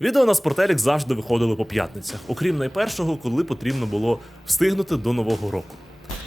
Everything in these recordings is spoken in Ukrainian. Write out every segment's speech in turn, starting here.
Відео на Спортелік завжди виходили по п'ятницях, окрім найпершого, коли потрібно було встигнути до нового року.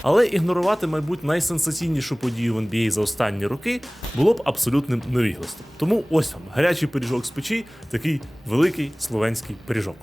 Але ігнорувати, мабуть, найсенсаційнішу подію в NBA за останні роки було б абсолютним невіглаством. Тому ось вам гарячий пиріжок з печі, такий великий словенський пиріжок.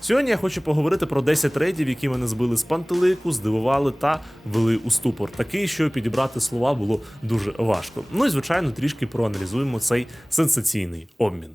Сьогодні я хочу поговорити про 10 трейдів, які мене збили з пантелику, здивували та ввели у ступор. Такий, що підібрати слова було дуже важко. Ну і звичайно, трішки проаналізуємо цей сенсаційний обмін.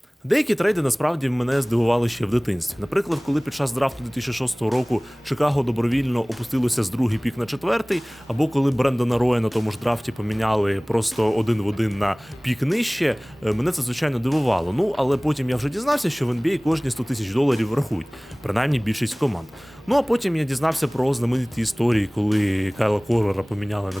Деякі трейди насправді мене здивували ще в дитинстві. Наприклад, коли під час драфту 2006 року Чикаго добровільно опустилося з другий пік на четвертий, або коли Брендона Роя на тому ж драфті поміняли просто один в один на пік нижче, е, мене це звичайно дивувало. Ну але потім я вже дізнався, що в NBA кожні 100 тисяч доларів рахують, принаймні більшість команд. Ну а потім я дізнався про знамениті історії, коли Кайла Корвера поміняли на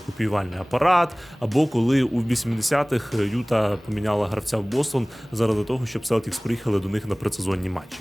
копіювальний апарат, або коли у 80-х Юта поміняла гравця в Бостон заради того, щоб Селтікс приїхали до них на предсезонні матчі.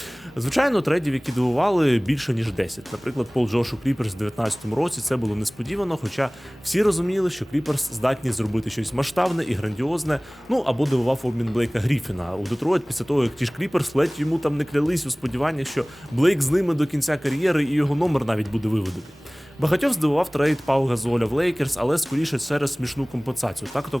Звичайно, трейдів, які дивували більше ніж 10. Наприклад, Пол Джош у Кліперс в 19-му році це було несподівано, хоча всі розуміли, що Кліперс здатні зробити щось масштабне і грандіозне. Ну або дивував обмін Блейка Гріфіна у Детройт після того, як ті ж Кліперс ледь йому там не клялись у сподіваннях, що Блейк з ними до кінця кар'єри і його номер навіть буде виведений. Багатьох здивував трейд Пау Газоля в Лейкерс, але скоріше через смішну компенсацію. Так то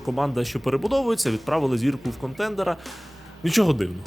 команда, що перебудовується, відправила зірку в контендера. Нічого дивного.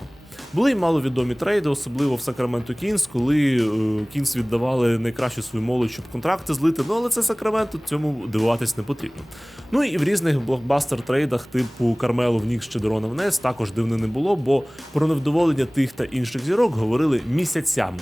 Були й маловідомі трейди, особливо в Сакраменто Кінс, коли е, Кінс віддавали найкращу свою молодь, щоб контракти злити. Ну але це Сакраменто, цьому дивуватись не потрібно. Ну і в різних блокбастер трейдах, типу Кармело Нікс чи Дерона в Нес, також дивно не було, бо про невдоволення тих та інших зірок говорили місяцями.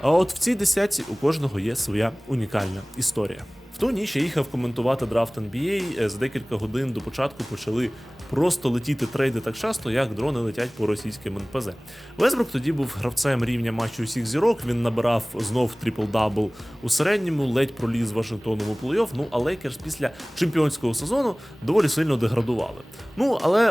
А от в цій десятці у кожного є своя унікальна історія. В ту ніч я їхав коментувати драфт NBA. е, За декілька годин до початку почали просто летіти трейди так часто, як дрони летять по російським НПЗ. Весбрук тоді був гравцем рівня матчу усіх зірок. Він набирав знов трипл-дабл у середньому, ледь проліз Вашингтоном у плей-офф. Ну а Лейкерс після чемпіонського сезону доволі сильно деградували. Ну але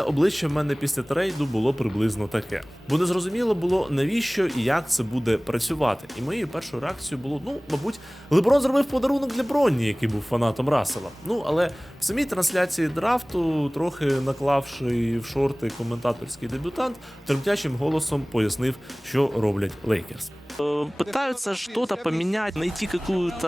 обличчя в мене після трейду було приблизно таке. Бо незрозуміло було навіщо і як це буде працювати. І моєю першою реакцією було: ну, мабуть, Леброн зробив подарунок для Бронні, який був фанатом Рассела. Ну але в самій трансляції драфту, трохи наклавши в шорти коментаторський дебютант, тремтячим голосом пояснив, що роблять Лейкерс. Э, пытаются что-то поменять, найти какую-то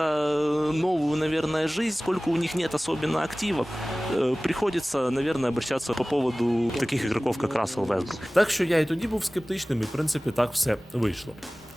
э, новую, наверное, жизнь, сколько у них нет особенно активов. Э, Приходится, наверное, обращаться по поводу таких игроков, как Рассел Вестбрук. Так що я і тоді був скептичним, і в принципі так все вийшло.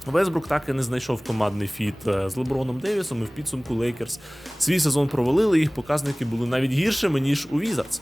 Весбрук так і не знайшов командний фіт е, з Леброном Девісом, і в підсумку Лейкерс свій сезон провалили. Їх показники були навіть гіршими ніж у Візардс.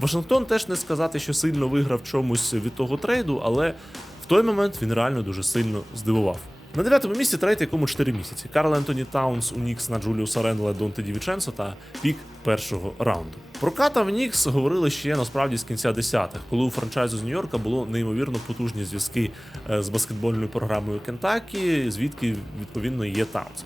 Вашингтон теж не сказати, що сильно виграв чомусь від того трейду, але в той момент він реально дуже сильно здивував. На дев'ятому місці трейд, якому 4 місяці. Карл Ентоні Таунс у Нікс на Джуліуса Рендла, Донте Дівіченсо та пік першого раунду. Про Ката в Нікс говорили ще насправді з кінця десятих, коли у франчайзу з Нью-Йорка було неймовірно потужні зв'язки е, з баскетбольною програмою Кентакі, звідки відповідно є Таунс.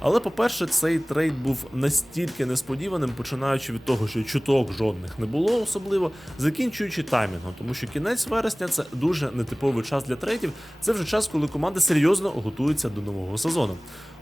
Але, по-перше, цей трейд був настільки несподіваним, починаючи від того, що чуток жодних не було особливо, закінчуючи таймінгом, тому що кінець вересня це дуже нетиповий час для трейдів. Це вже час, коли команди серйозно готуються до нового сезону.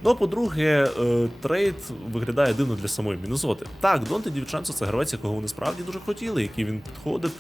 Ну а по-друге, е, трейд виглядає дивно для самої Міннесоти. Так, Донте Дівчанцо це гравець, якого вони справді дуже хотіли, який він підходив.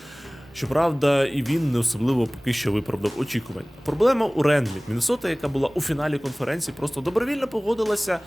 Щоправда, і він не особливо поки що виправдав очікувань. Проблема у Рендлі. Міннесота, яка була у фіналі конференції, просто добровільно погодилася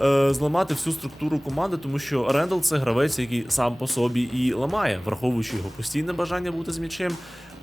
е, зламати всю структуру команди, тому що Рендл це гравець, який сам по собі і ламає, враховуючи його постійне бажання бути з м'ячем,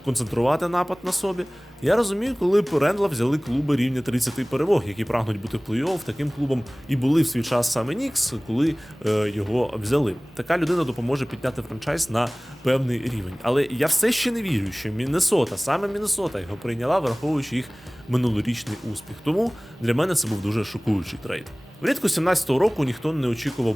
концентрувати напад на собі. Я розумію, коли б Рендла взяли клуби рівня 30 перемог, які прагнуть бути в плей-офф, таким клубом і були в свій час саме Нікс, коли е, його взяли. Така людина допоможе підняти франчайз на певний рівень. Але я все ще не вірю, що Міннесота, саме Міннесота його прийняла, враховуючи їх минулорічний успіх. Тому для мене це був дуже шокуючий трейд. Влітку 17-го року ніхто не очікував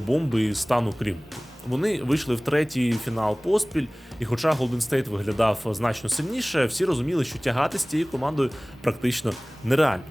бомби і стану Клівленду. Вони вийшли в третій фінал поспіль, і хоча Голден Стейт виглядав значно сильніше, всі розуміли, що тягати з цією командою практично нереально.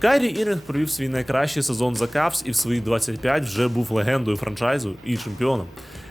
Кайрі Іринг провів свій найкращий сезон за Кавс і в свої 25 вже був легендою франчайзу і чемпіоном.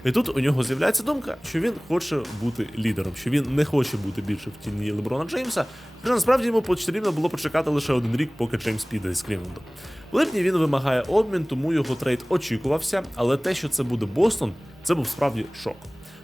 І тут у нього з'являється думка, що він хоче бути лідером, що він не хоче бути більше в тіні Леброна Джеймса. Хоча насправді йому потрібно було почекати лише один рік, поки Джеймс піде з Клівленду. В липні він вимагає обмін, тому його трейд очікувався, але те, що це буде Бостон, це був справді шок.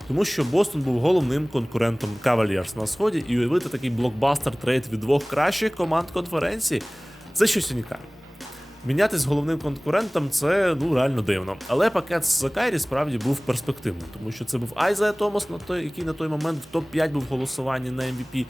Тому що Бостон був головним конкурентом Cavaliers на сході, і уявити такий блокбастер трейд від двох кращих команд конференції це щось унікальне. Мінятись головним конкурентом це ну реально дивно. Але пакет з Закайрі справді був перспективним, тому що це був Айзая Томас, на той, який на той момент в топ-5 був голосуванні на MVP,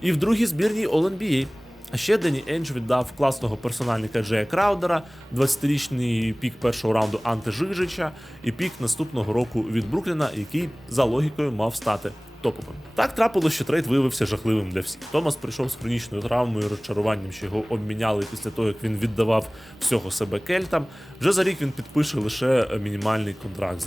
і в другій збірній All-NBA. А ще Дені Ендж віддав класного персональника Джея Краудера, 20-річний пік першого раунду Анте Жижича і пік наступного року від Брукліна, який за логікою мав стати топовим. Так трапилося, що трейд виявився жахливим для всіх. Томас прийшов з хронічною травмою, розчаруванням, що його обміняли після того, як він віддавав всього себе кельтам. Вже за рік він підпише лише мінімальний контракт з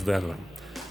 Денвером.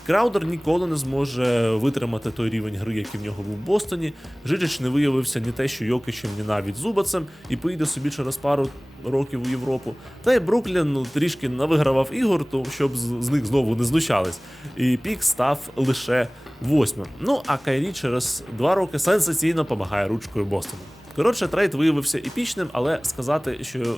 Краудер ніколи не зможе витримати той рівень гри, який в нього був в Бостоні. Жидич не виявився ні те, що Йокичем, ні навіть Зубацем, і поїде собі через пару років у Європу. Та й Бруклін ну, трішки навигравав ігор, то щоб з них знову не знущались. І пік став лише восьмим. Ну а Кайрі через два роки сенсаційно помагає ручкою Бостону. Коротше, трейд виявився епічним, але сказати, що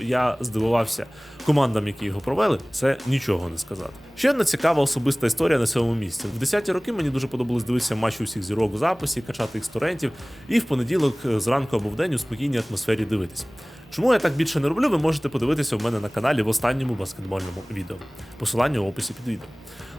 я здивувався командам, які його провели, це нічого не сказати. Ще одна цікава особиста історія на цьому місці. В 10-ті роки мені дуже подобалось дивитися матчі усіх зірок в записі, качати їх з торрентів, і в понеділок е, зранку або вдень у спокійній атмосфері дивитись. Чому я так більше не роблю, ви можете подивитися в мене на каналі в останньому баскетбольному відео. Посилання в описі під відео.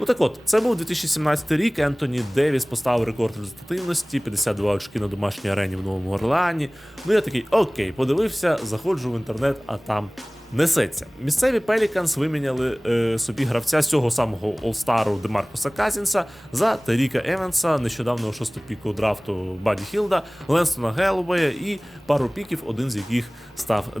Ну так от, це був 2017 рік. Ентоні Девіс поставив рекорд результативності, 52 очки на домашній арені в Новому Орлеані. Ну я такий, окей, подивився, заходжу в інтернет, а там несеться. Місцеві Пеліканс виміняли е, собі гравця з цього самого Олстару Демаркуса Казінса за Теріка Еванса, нещодавнього шостого піку драфту Баді Хілда, Ленстона Гелловея і пару піків, один з яких став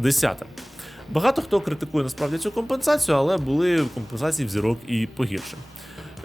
десятим. Багато хто критикує насправді цю компенсацію, але були компенсації в зірок і погірше.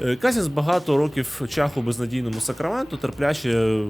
Е, Казінс багато років чаху безнадійному Сакраменту, терпляче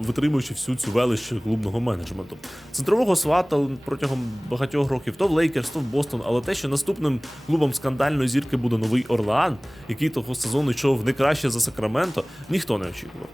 витримуючи всю цю велич клубного менеджменту. Центрового свата протягом багатьох років то в Лейкерс, то в Бостон, але те, що наступним клубом скандальної зірки буде новий Орлеан, який того сезону йшов не краще за Сакраменто, ніхто не очікував.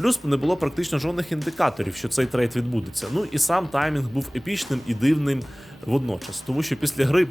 Плюс не було практично жодних індикаторів, що цей трейд відбудеться. Ну і сам таймінг був епічним і дивним водночас, тому що після гри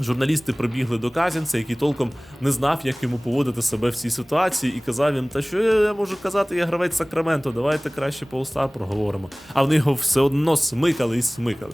Журналісти прибігли до Казінця, який толком не знав, як йому поводити себе в цій ситуації, і казав їм, та що я можу казати, я гравець Сакраменто, давайте краще по уста проговоримо. А вони його все одно смикали і смикали.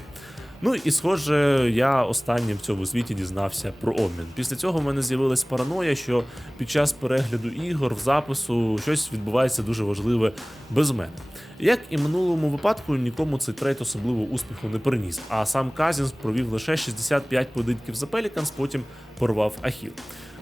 Ну і схоже, я останнім в цьому світі дізнався про обмін. Після цього в мене з'явилась параноя, що під час перегляду ігор в запису щось відбувається дуже важливе без мене. Як і минулому випадку, нікому цей трейд особливо успіху не приніс. А сам Казінс провів лише 65 поєдинків за Пеліканс, потім порвав Ахіл.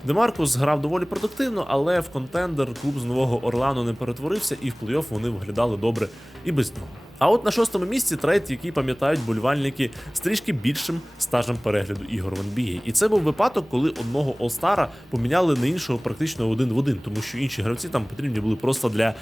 Демаркус грав доволі продуктивно, але в контендер клуб з нового Орлану не перетворився, і в плей-офф вони виглядали добре і без нього. А от на шостому місці трейд, який пам'ятають болівальники з трішки більшим стажем перегляду ігор в NBA. І це був випадок, коли одного Олстара поміняли на іншого практично один в один, тому що інші гравці там потрібні були просто для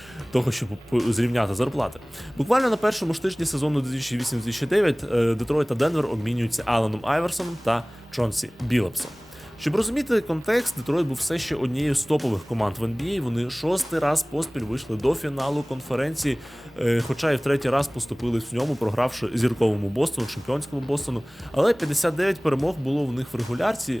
того, щоб зрівняти зарплати. Буквально на першому ж тижні сезону 2008-2009 е, Детройт та Денвер обмінюються Аланом Айверсоном та Чонсі Білапсом. Щоб розуміти контекст, Детройт був все ще однією з топових команд в NBA. Вони шостий раз поспіль вийшли до фіналу конференції, е, хоча і в третій раз поступили в ньому, програвши зірковому Бостону, чемпіонському Бостону. Але 59 перемог було в них в регулярці.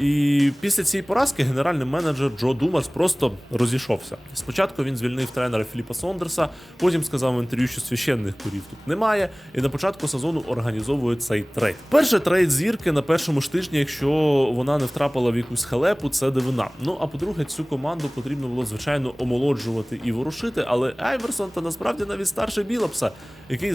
І після цієї поразки генеральний менеджер Джо Думарс просто розійшовся. Спочатку він звільнив тренера Філіпа Сондерса, потім сказав в інтерв'ю, що священних корів тут немає, і на початку сезону організовує цей трейд. Перший трейд зірки на першому ж тижні, якщо вона не втрапила в якусь халепу, це дивина. Ну а по-друге, цю команду потрібно було звичайно омолоджувати і ворушити. Але Айверсон та насправді навіть старший Білапса, який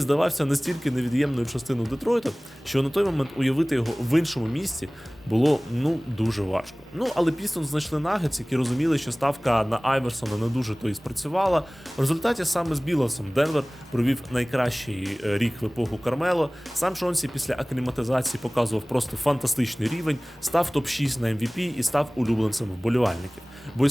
здавався настільки невід'ємною частиною Детройта, що на той момент уявити його в іншому місці було ну дуже важко. Ну але Пістон знайшли нагець, які розуміли, що ставка на Айверсона не дуже то і спрацювала. В результаті саме з Білосом Денвер провів найкращий е, рік в епоху Кармело. Сам Шонсі після акліматизації показував просто фантастичний рівень, став топ-6 на MVP і став улюбленцем вболівальників. Бо й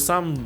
сам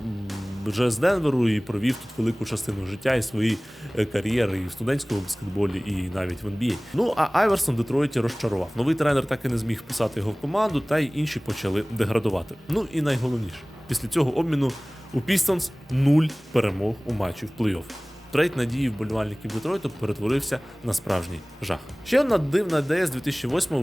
вже з Денверу і провів тут велику частину життя і своєї е, кар'єри і в студентському баскетболі, і навіть в NBA. Ну а Айверсон в Детройті розчарував. Новий тренер так і не зміг вписати його в команду, та й інші почали деградувати. Ну і найголовніше. Після цього обміну у Pistons нуль перемог у матчі в плей-офф. Трейд надії вболівальників Детройту перетворився на справжній жах. Ще одна дивна ідея з 2008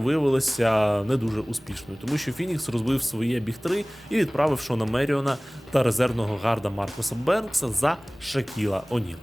виявилася не дуже успішною, тому що Фінікс розбив своє біг 3 і відправив Шона Меріона та резервного гарда Маркуса Бенкса за Шакіла Оніл.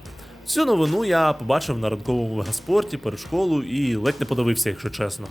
Цю новину я побачив на ранковому вегаспорті перед школою і ледь не подивився, якщо чесно.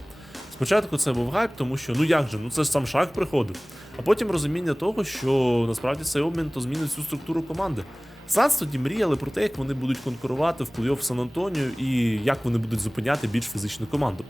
Спочатку це був гайп, тому що ну як же, ну це ж сам шах приходив. А потім розуміння того, що насправді цей обмін то змінить всю структуру команди. Санс тоді мріяли про те, як вони будуть конкурувати в плей-офф Сан Антоніо і як вони будуть зупиняти більш фізичну команду.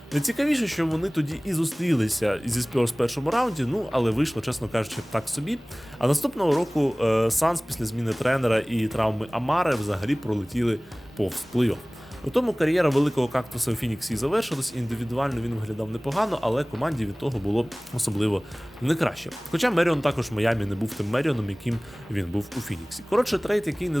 Найцікавіше, що вони тоді і зустрілися зі Спьорс в першому раунді, ну але вийшло, чесно кажучи, так собі. А наступного року е, Санс після зміни тренера і травми Амари взагалі пролетіли повз плей-офф. У тому кар'єра великого кактуса у Фініксі завершилась. Індивідуально він виглядав непогано, але команді від того було особливо не краще. Хоча Меріон також в Майамі не був тим Меріоном, яким він був у Фініксі. Коротше, трейд, який не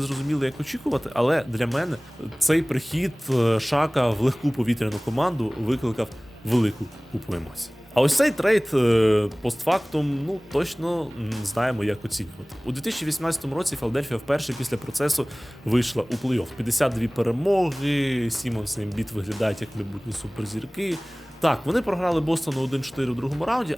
зрозуміло, як очікувати, але для мене цей прихід е, Шака в легку повітряну команду викликав велику купу емоцій. А ось цей трейд е, постфактум, ну точно знаємо, як оцінювати. У 2018 році Філадельфія вперше після процесу вийшла у плей-офф. 52 перемоги, Сімонс і Ембіт виглядають як майбутні суперзірки. Так, вони програли Бостону 1-4 у другому раунді,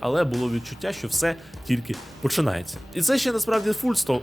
але було відчуття, що все тільки починається. І це ще насправді Фульс е,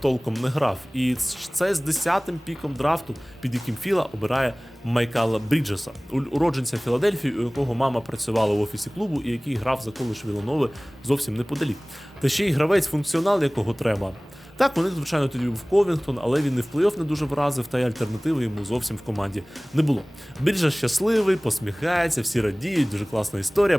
толком не грав. І це з 10-тим піком драфту, під яким Філа обирає Майкала Бріджеса, уродженця Філадельфії, у якого мама працювала в офісі клубу і який грав за коледж Віланови зовсім неподалік. Та ще й гравець функціонал, якого треба. Так, вони, звичайно, тоді був Ковінгтон, але він і в плей-офф не дуже вразив, та й альтернативи йому зовсім в команді не було. Більше щасливий, посміхається, всі радіють, дуже класна історія,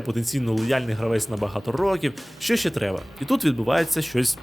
потенційно лояльний гравець на багато років. Що ще треба? І тут відбувається щось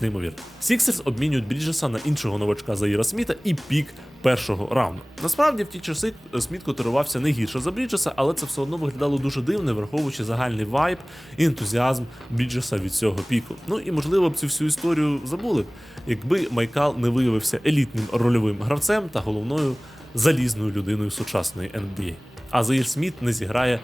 Неймовірно, Сіксерс обмінюють Бріджеса на іншого новачка Заїра Сміта і пік першого раунду. Насправді в ті часи е, Сміт котирувався не гірше за Бріджеса, але це все одно виглядало дуже дивно, враховуючи загальний вайб і ентузіазм Бріджеса від цього піку. Ну і можливо б цю всю історію забули, б, якби Майкал не виявився елітним рольовим гравцем та головною залізною людиною сучасної NBA. А Заїр Сміт не зіграє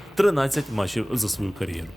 13 матчів за свою кар'єру.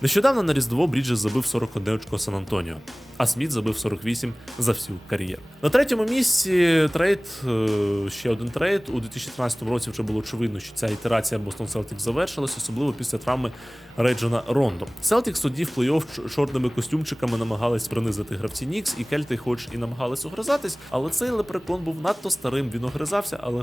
Нещодавно на Різдво Бріджес забив 41 очко Сан Антоніо, а Сміт забив 48 за всю кар'єру. На третьому місці трейд, е, ще один трейд. У 2013 році вже було очевидно, що ця ітерація Бостон Селтикс завершилась, особливо після травми Реджона Рондо. Селтикс тоді в плей-офф чорними костюмчиками намагались принизити гравці Нікс, і Кельти, хоч і намагались огризатись, але цей лепрекон був надто старим. Він огризався, але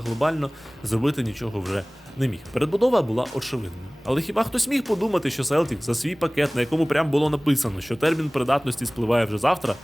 глобально зробити нічого вже не міг. Передбудова була очевидною. Але хіба хтось міг подумати, що Селтик за свій пакет, на якому прям було написано, що термін придатності спливає вже завтра,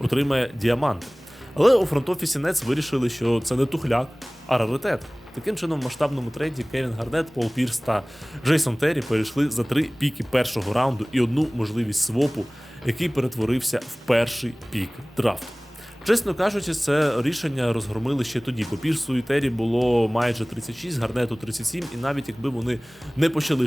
отримає діаманти. Але у фронт-офісі Нетс вирішили, що це не тухляк, а раритет. Таким чином, в масштабному трейді Кевін Гарнет, Пол Пірс та Джейсон Террі перейшли за три піки першого раунду і одну можливість свопу, який перетворився в перший пік драфту. Чесно кажучи, це рішення розгромили ще тоді. По Пірсу і Террі було майже 36, Гарнету 37, і навіть якби вони не почали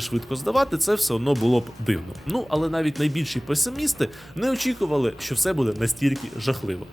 швидко здавати, це все одно було б дивно. Ну але навіть найбільші песимісти не очікували, що все буде настільки жахливо.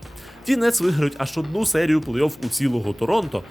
Ті Нетс виграють аж одну серію плей-офф у цілого Торонто.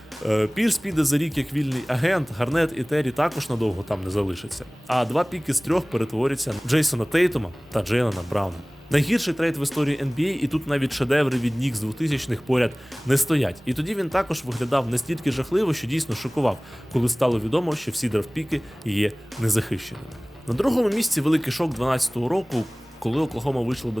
Е, Пірс піде за рік як вільний агент, Гарнет і Террі також надовго там не залишаться. А два піки з трьох перетворяться на Джейсона Тейтума та Джейлана Брауна. Найгірший трейд в історії NBA, і тут навіть шедеври від Нік з 2000-х поряд не стоять. І тоді він також виглядав настільки жахливо, що дійсно шокував, коли стало відомо, що всі драфтпіки є незахищеними. На другому місці великий шок 12-го року. Коли Оклахома вийшла до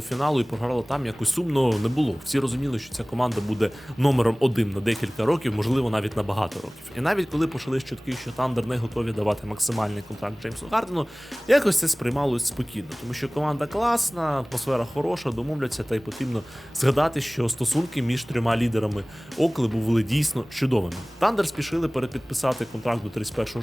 фіналу і програла там, якось сумно не було. Всі розуміли, що ця команда буде номером один на декілька років, можливо, навіть на багато років. І навіть коли почали чутки, що Тандер не готові давати максимальний контракт Джеймсу Гардену, якось це сприймалось спокійно, тому що команда класна, атмосфера хороша, домовляться, та й потрібно згадати, що стосунки між трьома лідерами Окли були дійсно чудовими. Тандер спішили перепідписати контракт до 31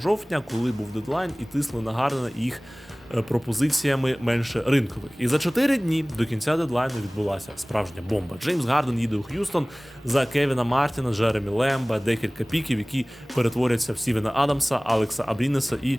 жовтня, коли був дедлайн, і тисли на Гардена їх пропозиціями менше ринкових. І за 4 дні до кінця дедлайну відбулася справжня бомба. Джеймс Гарден їде у Х'юстон за Кевіна Мартіна, Джеремі Лемба, декілька піків, які перетворяться в Стівена Адамса, Алекса Абрінеса і,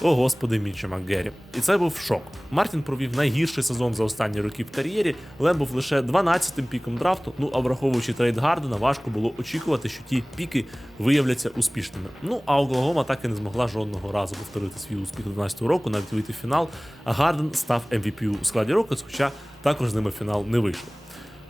о господи, Міча МакГері. І це був шок. Мартін провів найгірший сезон за останні роки в кар'єрі. Лем був лише 12-тим піком драфту. Ну а враховуючи трейд Гардена, важко було очікувати, що ті піки виявляться успішними. Ну а Оклахома так і не змогла жодного разу повторити свій успіх 12 року, навіть вийти в фінал. А Гарден став MVP у складі року, хоча також з ними фінал не вийшло.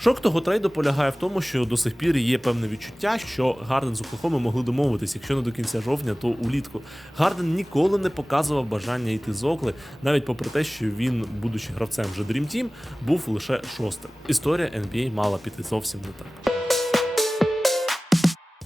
Шок того трейду полягає в тому, що до сих пір є певне відчуття, що Гарден з Оклахоми могли домовитись, якщо не до кінця жовтня, то улітку. Гарден ніколи не показував бажання йти з Окли, навіть попри те, що він, будучи гравцем вже Dream Team, був лише шостим. Історія NBA мала піти зовсім не так.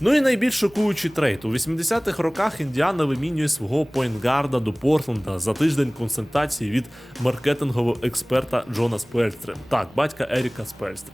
Ну і найбільш шокуючий трейд. У 80-х роках Індіана вимінює свого поінгарда до Портленда за тиждень консультації від маркетингового експерта Джона Спельстре. Так, батька Еріка Спельстре.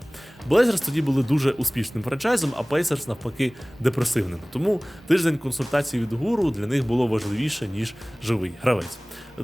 Блейзерс тоді були дуже успішним франчайзом, а Пейсерс навпаки депресивним. Тому тиждень консультацій від гуру для них було важливіше, ніж живий гравець.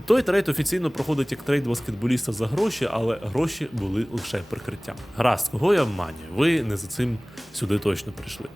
Той трейд офіційно проходить як трейд баскетболіста за гроші, але гроші були лише прикриттям. Гаразд, кого я обманюю? Ви не за цим сюди точно прийшли.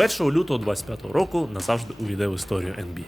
1 лютого 25-го року назавжди увійде в історію NBA.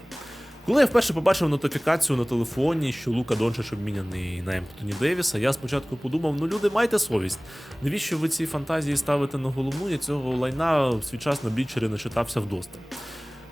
Коли я вперше побачив нотифікацію на телефоні, що Лука Дончич обміняний на Емптоні Девіса, я спочатку подумав: ну люди, майте совість. Навіщо ви ці фантазії ставите на головну? Я цього лайна в свій час на бічері начитався вдосталь.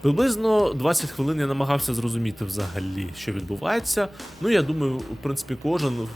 Приблизно 20 хвилин я намагався зрозуміти взагалі, що відбувається. Ну я думаю, в принципі, кожен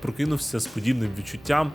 прокинувся з подібним відчуттям.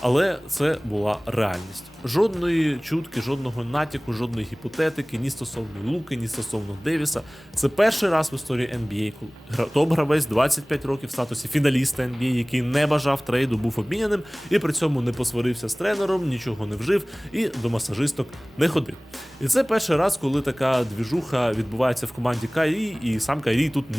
Але це була реальність. Жодної чутки, жодного натяку, жодної гіпотетики, ні стосовно Луки, ні стосовно Девіса. Це перший раз в історії NBA, коли топ-гравець 25 років в статусі фіналіста NBA, який не бажав трейду, був обміняним і при цьому не посварився з тренером, нічого не вжив і до масажисток не ходив. І це перший раз, коли така двіжуха відбувається в команді Кайрі, і сам Кайрі тут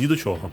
ні до чого.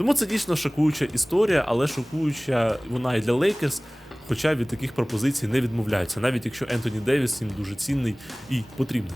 Тому це дійсно шокуюча історія, але шокуюча вона і для Лейкерс, хоча від таких пропозицій не відмовляються, навіть якщо Ентоні Девіс їм дуже цінний і потрібний.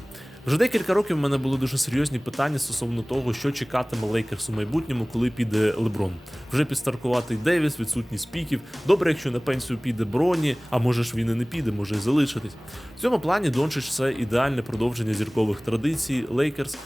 Вже декілька років в мене були дуже серйозні питання стосовно того, що чекатиме Лейкерс у майбутньому, коли піде Леброн. Вже підстаркуватий Девіс, відсутність піків. Добре, якщо на пенсію піде Броні, а може ж він і не піде, може і залишитись. В цьому плані Дончич це ідеальне продовження зіркових традицій Лейкерс.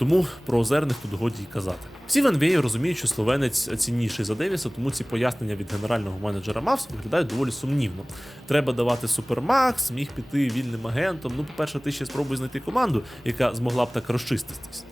Тому про озерних тут годі й казати. Всі в NBA розуміють, що словенець цінніший за Девіса, тому ці пояснення від генерального менеджера Мавс виглядають доволі сумнівно. Треба давати супермакс, міг піти вільним агентом. Ну, по-перше, ти ще спробуй знайти команду, яка змогла б так розчиститись.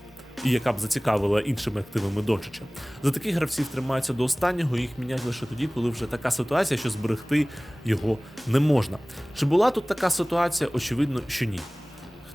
І яка б зацікавила іншими активами Дончича. За таких гравців тримаються до останнього, їх міняють лише тоді, коли вже така ситуація, що зберегти його не можна. Чи була тут така ситуація? Очевидно, що ні.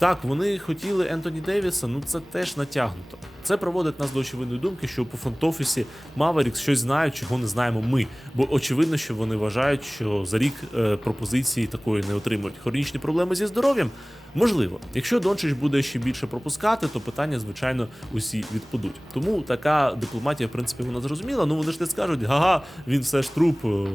Так, вони хотіли Ентоні Девіса, ну це теж натягнуто. Це проводить нас до очевидної думки, що по фронт-офісі Маверікс щось знають, чого не знаємо ми. Бо очевидно, що вони вважають, що за рік е, пропозиції такої не отримують. Хронічні проблеми зі здоров'ям? Можливо. Якщо Дончич буде ще більше пропускати, то питання, звичайно, усі відпадуть. Тому така дипломатія, в принципі, вона зрозуміла. Ну вони ж не скажуть, га-га, він все ж труп, е,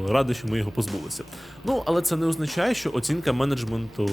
радий, що ми його позбулися. Ну, але це не означає, що оцінка менеджменту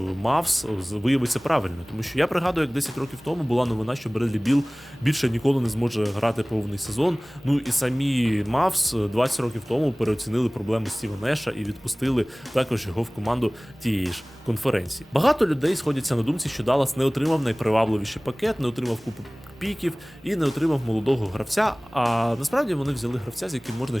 Мавс виявиться правильною, тому що я пригадую, як 10 років тому була новина, що Бредлі Біл більше ніколи не зможе грати повний сезон. Ну і самі Мавс 20 років тому переоцінили проблеми Стіва Неша і відпустили також його в команду тієї ж конференції. Багато людей сходяться на думці, що Даллас не отримав найпривабливіший пакет, не отримав купу піків і не отримав молодого гравця. А насправді вони взяли гравця, з яким можна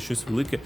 щось велике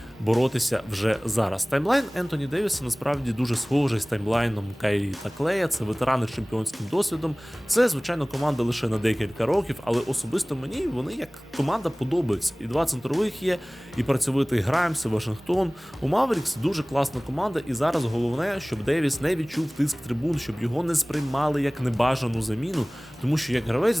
боротися вже зараз. Таймлайн Ентоні Девіса насправді дуже схожий з таймлайном Кайрі та Клея. Це ветерани з чемпіонським досвідом. Це звичайно команда лише на декілька років, але особисто мені вони як команда подобаються. І два центрових є, і працьовитий Граймс, і Вашингтон. У Маверікс дуже класна команда, і зараз головне, щоб Девіс не відчув тиск трибун, щоб його не сприймали як небажану заміну, тому що як гравець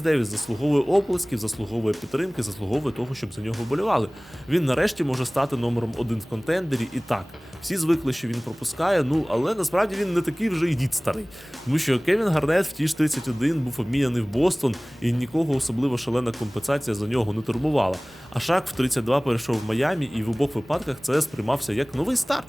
Девіс заслуговує оплесків, заслуговує підтримки, заслуговує того, щоб за нього болювали. Він нарешті може стати номером один в контендері. І так, всі звикли, що він пропускає. Ну але насправді він не такий вже і дід старий. Тому що Кевін Гарнет в ті ж 31 був обміняний в Бостон, і нікого особливо шалена компенсація за нього не турбувала. А Шак в 32 перейшов в Майамі, і в обох випадках це сприймався як новий старт.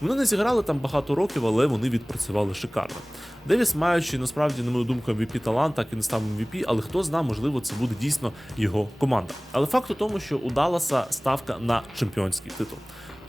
Вони не зіграли там багато років, але вони відпрацювали шикарно. Девіс, маючи насправді, на мою думку, MVP талант, так і не став MVP, але хто знає, можливо, це буде дійсно його команда. Але факт у тому, що у Далласа ставка на чемпіонський титул.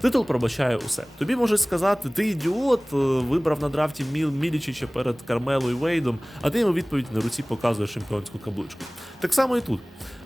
Титул пробачає усе. Тобі можуть сказати, ти ідіот, е, вибрав на драфті Міл Мілічича перед Кармелою Вейдом, а ти йому відповідь на руці показуєш чемпіонську каблучку. Так само і тут.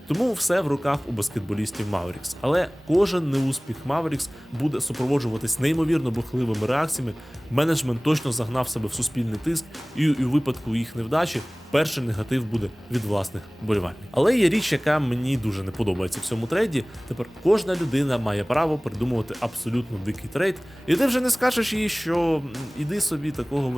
Тому все в руках у баскетболістів Mavericks. Але кожен неуспіх Mavericks буде супроводжуватись неймовірно бурхливими реакціями. Менеджмент точно загнав себе в суспільний тиск, і у випадку їх невдачі перший негатив буде від власних болівальників. Але є річ, яка мені дуже не подобається в цьому трейді. Тепер кожна людина має право придумувати абсолютно дикий трейд, і ти вже не скажеш їй, що іди собі такого в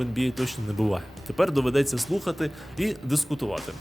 NBA точно не буває. Тепер доведеться слухати і дискутувати.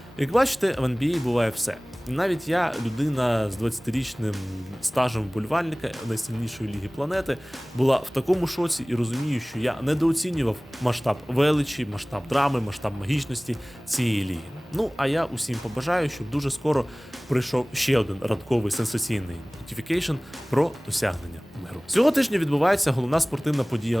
Як бачите, в NBA буває все. Навіть я, людина з 20-річним стажем вболівальника найсильнішої ліги планети, була в такому шоці і розумію, що я недооцінював масштаб величі, масштаб драми, масштаб магічності цієї ліги. Ну а я усім побажаю, щоб дуже скоро прийшов ще один ранковий сенсаційний notification про досягнення миру. Цього тижня відбувається головна спортивна подія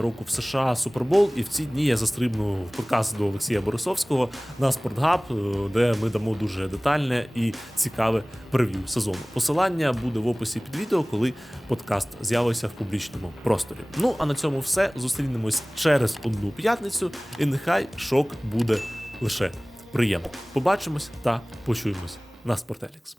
року в США Супербол, і в ці дні я застрибну в подкаст до Олексія Борисовського на Спортгаб, е, де ми дамо дуже детальне і цікаве прев'ю сезону. Посилання буде в описі під відео, коли подкаст з'явиться в публічному просторі. Ну а на цьому все. Зустрінемось через одну п'ятницю, і нехай шок буде лише приємним. Побачимось та почуємось на Спортелікс.